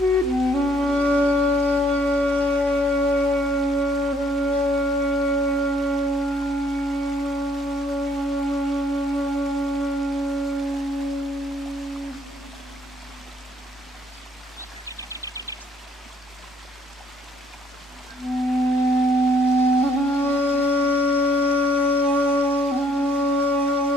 Mm-hmm.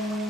Bye.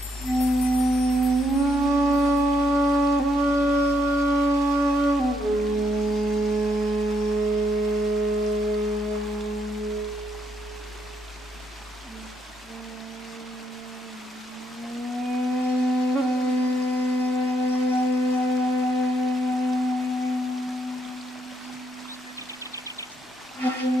Mm-hmm.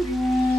Música